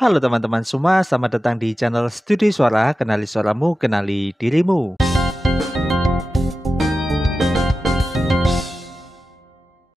Halo teman-teman semua, selamat datang di channel Studi Suara, kenali suaramu, kenali dirimu.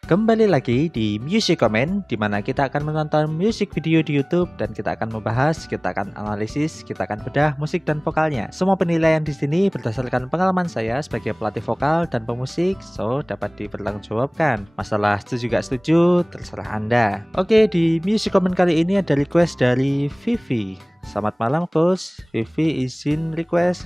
Kembali lagi di Music Comment, di mana kita akan menonton musik video di YouTube dan kita akan membahas, kita akan analisis, kita akan bedah musik dan vokalnya. Semua penilaian di sini berdasarkan pengalaman saya sebagai pelatih vokal dan pemusik, so dapat dipertanggungjawabkan. Masalah setuju gak setuju, terserah Anda. Oke, di Music Comment kali ini ada request dari Vivi. Selamat malam Bos. Vivi izin request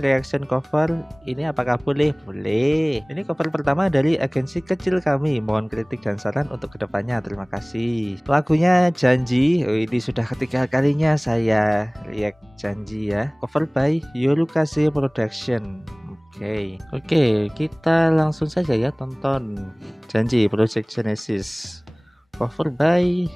reaction cover. Ini apakah boleh? Boleh. Ini cover pertama dari agensi kecil kami. Mohon kritik dan saran untuk ke depannya. Terima kasih. Lagunya Janji. Oh, Ini sudah ketiga kalinya saya react Janji ya. Cover by Yorukase Production. Oke, okay. oke, okay, kita langsung saja ya tonton Janji Project Genesis. Cover by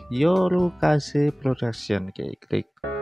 Yorukase Production. Oke, okay, klik.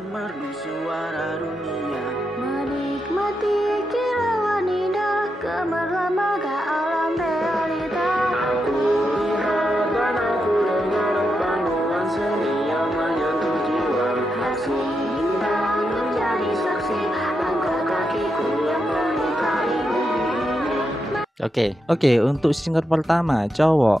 Oke, okay. oke okay, untuk singer pertama cowok.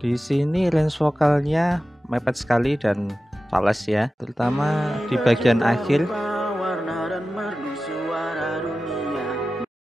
Di sini range vokalnya mepet sekali dan fals ya, terutama di bagian akhir.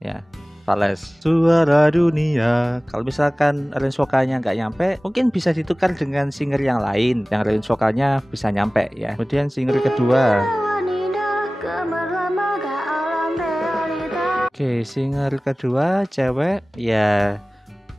Ya, fals. Suara dunia. Kalau misalkan range vokalnya nggak nyampe, mungkin bisa ditukar dengan singer yang lain yang range vokalnya bisa nyampe ya. Kemudian singer kedua. Oke, single kedua cewek ya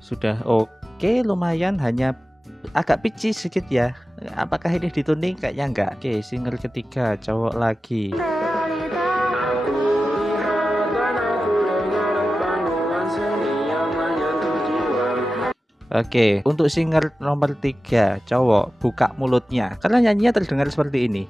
sudah oke, lumayan hanya agak pici sedikit ya. Apakah ini dituning? Kayaknya enggak. Oke, single ketiga cowok lagi. Oke, untuk singer nomor tiga cowok buka mulutnya karena nyanyinya terdengar seperti ini.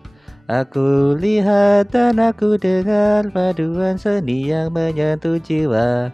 Aku lihat dan aku dengar paduan seni yang menyentuh jiwa.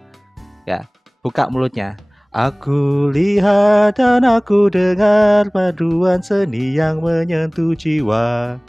Ya, buka mulutnya. Aku lihat dan aku dengar paduan seni yang menyentuh jiwa.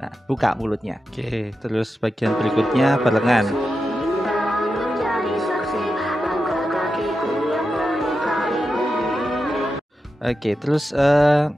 Nah, buka mulutnya. Oke, terus bagian berikutnya barengan. Oke, terus uh,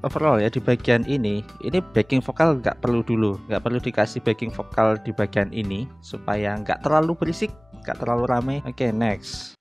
overall ya di bagian ini ini backing vokal nggak perlu dulu nggak perlu dikasih backing vokal di bagian ini supaya nggak terlalu berisik nggak terlalu rame. Oke okay, next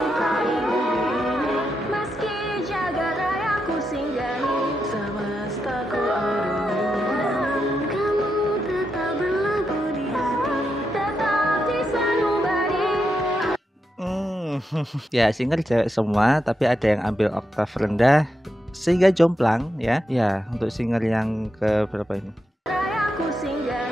hmm, ya singer cewek semua tapi ada yang ambil oktav rendah sehingga jomplang ya. Ya untuk singer yang ke berapa ini?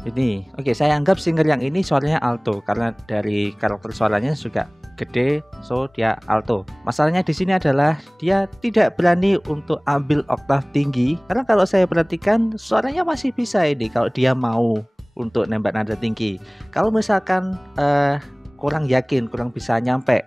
Ini. Oke okay, saya anggap singer yang ini suaranya alto karena dari karakter suaranya juga gede so dia alto. Masalahnya di sini adalah dia tidak berani untuk ambil oktav tinggi karena kalau saya perhatikan suaranya masih bisa ini kalau dia mau untuk nembak nada tinggi. Kalau misalkan uh, kurang yakin kurang bisa nyampe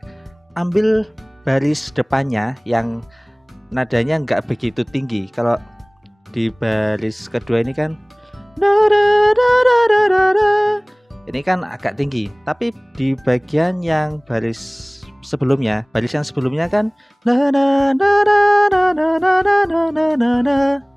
ambil baris depannya yang nadanya nggak begitu tinggi kalau di baris kedua ini kan ini kan agak tinggi tapi di bagian yang baris sebelumnya baris yang sebelumnya kan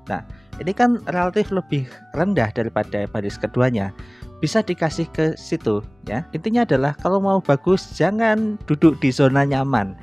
nah ini kan relatif lebih rendah daripada baris keduanya bisa dikasih ke situ ya. Intinya adalah kalau mau bagus jangan duduk di zona nyaman.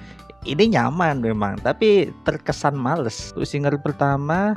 Ini nyaman memang, tapi terkesan males. Untuk single pertama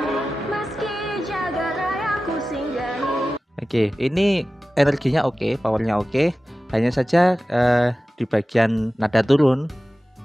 Oke, okay, ini energinya oke, okay, powernya oke. Okay. Hanya saja uh, di bagian nada turun,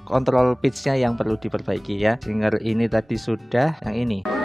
kontrol pitchnya yang perlu diperbaiki ya. Singer ini tadi sudah, yang ini.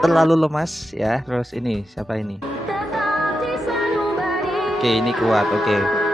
Terlalu lemas ya terus ini siapa ini oke ini kuat oke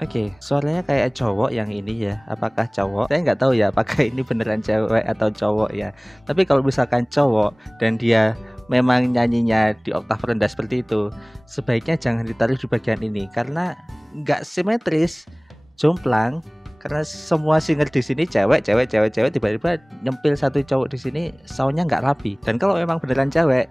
Oke, suaranya kayak cowok yang ini ya. Apakah cowok? Saya nggak tahu ya apakah ini beneran cewek atau cowok ya. Tapi kalau misalkan cowok dan dia memang nyanyinya di oktav rendah seperti itu, sebaiknya jangan ditaruh di bagian ini karena nggak simetris, jomplang. Karena semua singer di sini cewek, cewek, cewek, cewek tiba-tiba nyempil satu cowok di sini soundnya nggak rapi. Dan kalau memang beneran cewek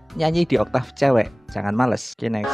nyanyi di oktav cewek, jangan males. Oke okay, next.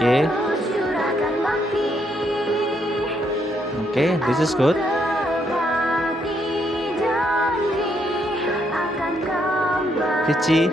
okay. Okay this is good. Vici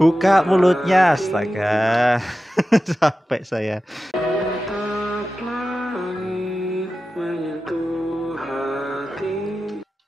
Buka mulutnya, astaga. Sampai saya.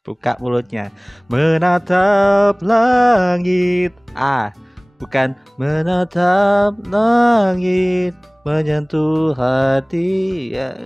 Buka mulutnya. Menatap langit. Ah, bukan menatap langit menyentuh hati. Ya,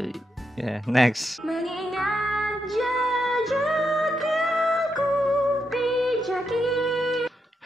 yeah, next.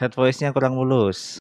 Head voice-nya kurang mulus.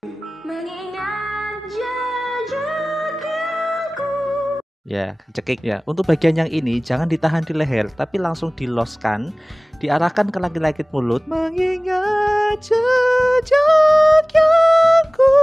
Ya, cekik ya. Untuk bagian yang ini jangan ditahan di leher, tapi langsung diloskan, diarahkan ke langit-langit mulut. Mengingat jejak yang ku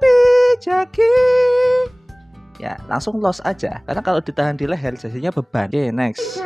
pijaki. Ya, langsung los aja. Karena kalau ditahan di leher, jadinya beban. Oke, okay, next.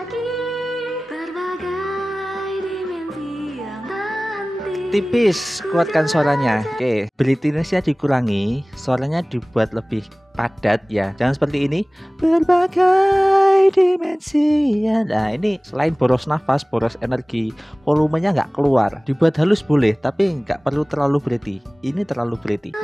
Tipis kuatkan suaranya. Oke okay. dikurangi suaranya dibuat lebih padat ya. Jangan seperti ini. Berbagai dimensi. Ya nah ini selain boros nafas boros energi volumenya nggak keluar. Dibuat halus boleh tapi nggak perlu terlalu berarti ini terlalu berarti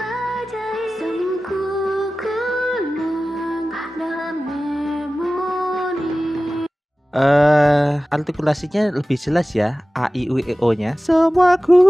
uh, artikulasinya lebih jelas ya A I U E O nya. Semua ku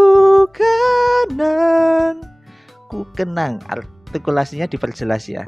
kenang ku kenang. Artikulasinya diperjelas ya.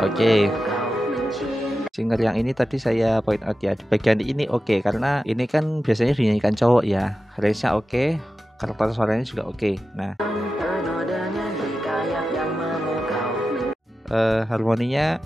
Oke. okay. Singer yang ini tadi saya point out ya di bagian ini oke okay, karena ini kan biasanya dinyanyikan cowok ya. Range-nya oke okay, karakter suaranya juga oke. Okay. nah uh, harmoninya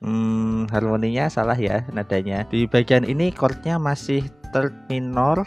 hmm, harmoninya salah ya nadanya. Di bagian ini chordnya masih third minor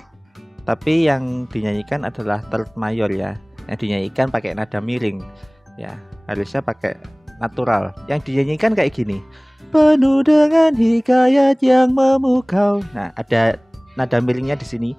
tapi yang dinyanyikan adalah third mayor ya. Yang dinyanyikan pakai nada miring ya. Harusnya pakai natural. Yang dinyanyikan kayak gini. Penuh dengan hikayat yang memukau. Nah ada nada miringnya di sini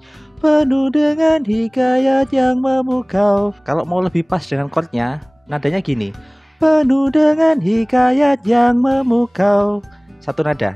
penuh dengan hikayat yang memukau. Kalau mau lebih pas dengan chordnya, nadanya gini. Penuh dengan hikayat yang memukau. Satu nada,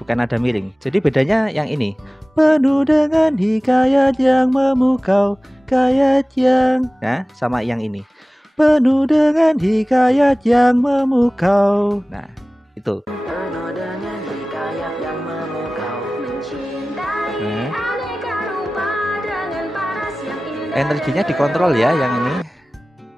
bukan nada miring. Jadi bedanya yang ini. Penuh dengan hikayat yang memukau, hikayat yang... Nah, sama yang ini. Penuh dengan hikayat yang memukau. Nah, itu. Energinya dikontrol ya yang ini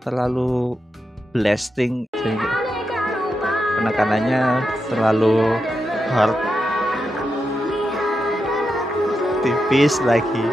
terlalu blasting penekanannya terlalu hard tipis lagi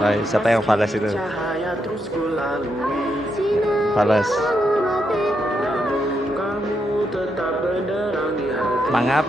Oh, siapa yang falas itu? Falas. บังครับ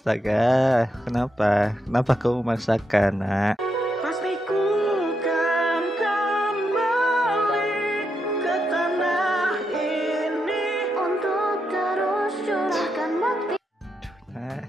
Astaga, kenapa? Kenapa kamu memaksakan, nak? Pastiku kan kembali ke tanah ini Untuk terus curahkan bakti Nah,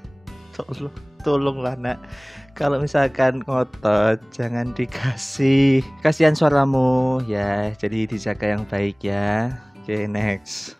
tolong, tolonglah nak. Kalau misalkan ngotot, jangan dikasih. Kasihan suaramu ya, jadi dijaga yang baik ya. Oke, next.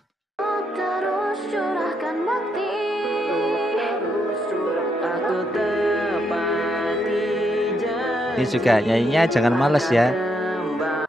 Ini juga nyanyinya jangan males ya.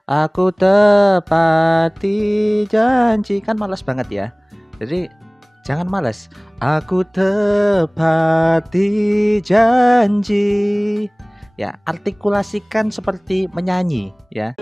Aku tepati janji kan malas banget ya. Jadi jangan malas. Aku tepati janji. Ya, artikulasikan seperti menyanyi ya.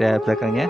Ada belakangnya.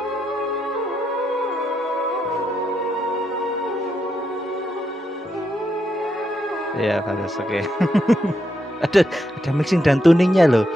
Ya, bagus. Oke. ada ada mixing dan tuningnya loh.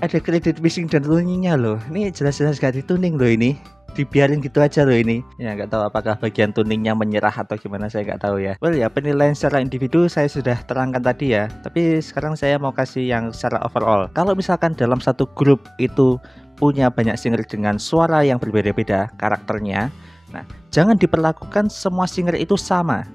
Ada kredit mixing dan tuningnya loh. Ini jelas-jelas gak dituning loh ini. Dibiarin gitu aja loh ini. Ya nggak tahu apakah bagian tuningnya menyerah atau gimana saya nggak tahu ya. Well ya penilaian secara individu saya sudah terangkan tadi ya. Tapi sekarang saya mau kasih yang secara overall. Kalau misalkan dalam satu grup itu punya banyak singer dengan suara yang berbeda-beda karakternya. Nah, jangan diperlakukan semua singer itu sama.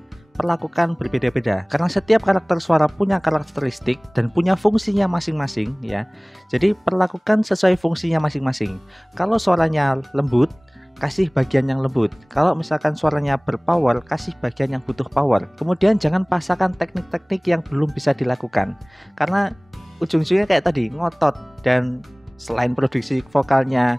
Perlakukan berbeda-beda karena setiap karakter suara punya karakteristik dan punya fungsinya masing-masing ya. Jadi perlakukan sesuai fungsinya masing-masing. Kalau suaranya lembut, kasih bagian yang lembut. Kalau misalkan suaranya berpower, kasih bagian yang butuh power. Kemudian jangan pasangkan teknik-teknik yang belum bisa dilakukan. Karena ujung-ujungnya kayak tadi, ngotot dan selain produksi vokalnya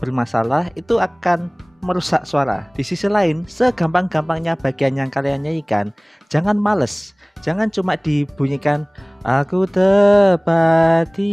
bermasalah, itu akan merusak suara. Di sisi lain, segampang-gampangnya bagian yang kalian nyanyikan, jangan males. Jangan cuma dibunyikan aku tepati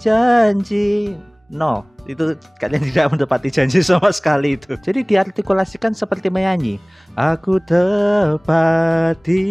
janji. No, itu kalian tidak mendapati janji sama sekali itu. Jadi diartikulasikan seperti menyanyi. Aku tepati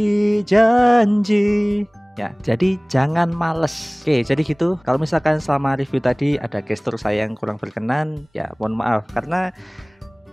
janji. Ya, jadi jangan males. Oke, jadi gitu. Kalau misalkan selama review tadi ada gestur saya yang kurang berkenan, ya mohon maaf karena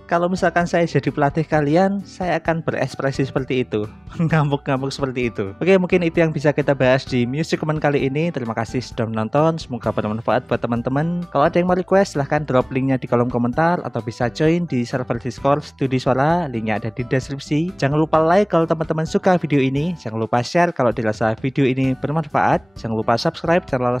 kalau misalkan saya jadi pelatih kalian, saya akan berekspresi seperti itu, ngamuk-ngamuk seperti itu. Oke, mungkin itu yang bisa kita bahas di Music Comment kali ini. Terima kasih sudah menonton, semoga bermanfaat buat teman-teman. Kalau ada yang mau request, silahkan drop linknya di kolom komentar atau bisa join di server Discord Studi Suara. Linknya ada di deskripsi. Jangan lupa like kalau teman-teman suka video ini. Jangan lupa share kalau dirasa video ini bermanfaat. Jangan lupa subscribe channel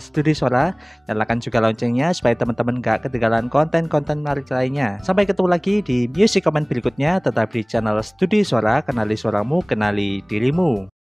Studi Suara. Nyalakan juga loncengnya supaya teman-teman gak ketinggalan konten-konten menarik lainnya. Sampai ketemu lagi di music comment berikutnya tetap di channel Studi Suara, kenali suaramu, kenali dirimu.